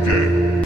again.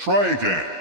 Try again.